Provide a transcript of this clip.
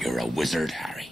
You're a wizard, Harry.